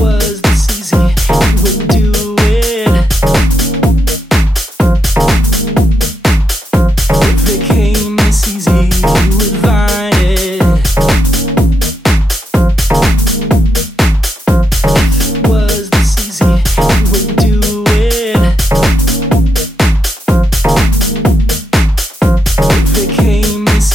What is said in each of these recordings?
Was this easy? It would do.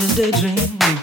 just daydreaming.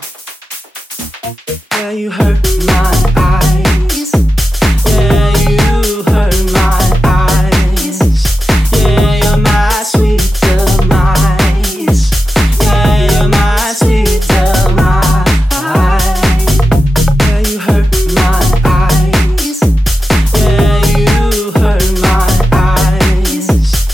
Yeah, you hurt my.